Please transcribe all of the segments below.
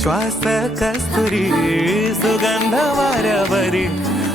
श्वास कस्तुरी सुगंध वाऱ्यावरी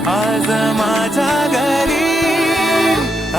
आज माझ्या घरी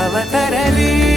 अवतरली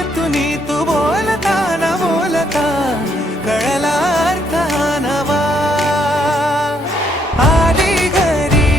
नजरे तुनी तू बोलता न बोलता कळला अर्थ नवा. आली घरी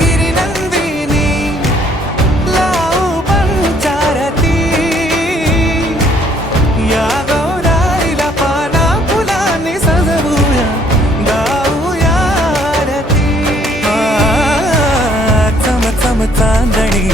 गिरिनंदिनी लावू पंचारती. या गौराईला पाना फुलांनी सजवूया गाऊया आरती. आ, चम चम चांदणी.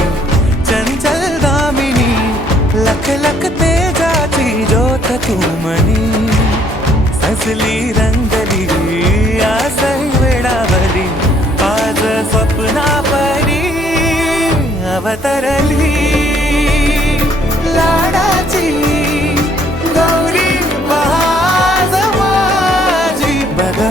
தூமணி असली रंग दिली आसई वेडावरी आज स्वप्ना परी अवतरण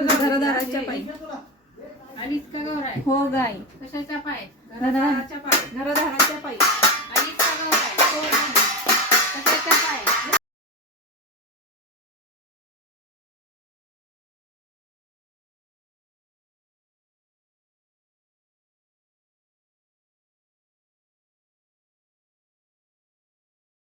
घरदाराच्या पायी. आणि इतका गौर आहे. हो गाय कशाचा पाय? घरदाराच्या पाय. घरदाराच्या पायी.